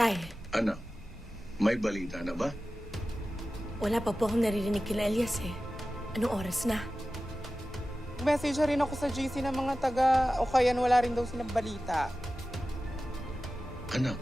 Tay, Anak, may balita na ba? wala pa po akong naririnig kila Elias eh. Anong oras na? Message rin ako sa GC ng mga taga o kaya wala rin daw silang balita. Anak,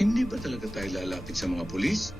hindi ba talaga tayo lalapit sa mga pulis?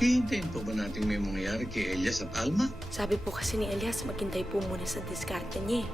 Hihintayin pa ba natin may mangyayari kay Elias at Alma? Sabi po kasi ni Elias, maghintay po muna sa diskarte niya eh.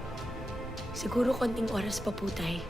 Siguro konting oras pa po, Tay.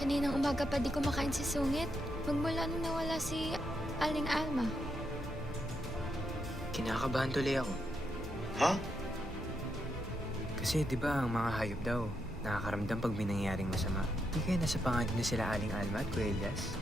Kaninang umaga pa di kumakain si Sungit. Magmula nung nawala si Aling Alma. Kinakabahan tuloy ako. Ha? Kasi di ba ang mga hayop daw, nakakaramdam pag may nangyaring masama. Di kaya nasa panganib na sila Aling Alma at Kuya Elias?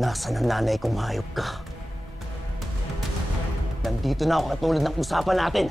Nasaan ang nanay kong hayop ka? Nandito na ako katulad ng usapan natin.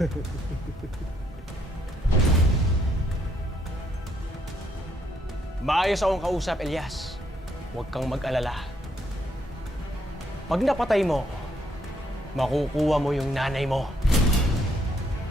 Maayos akong kausap, Elias. Huwag kang mag-alala. Pag napatay mo, makukuha mo yung nanay mo.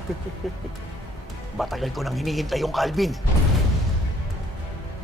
Matagal ko nang hinihintay yung Calvin.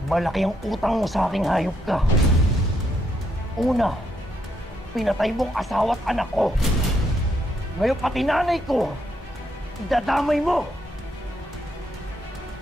Malaki ang utang mo sa aking hayop ka. Una, pinatay mong asawa at anak ko. Ngayon pati nanay ko, idadamay mo.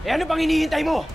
Eh ano pang hinihintay mo?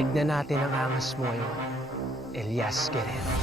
Tignan natin ang angas mo ngayon, Elias Guerrero.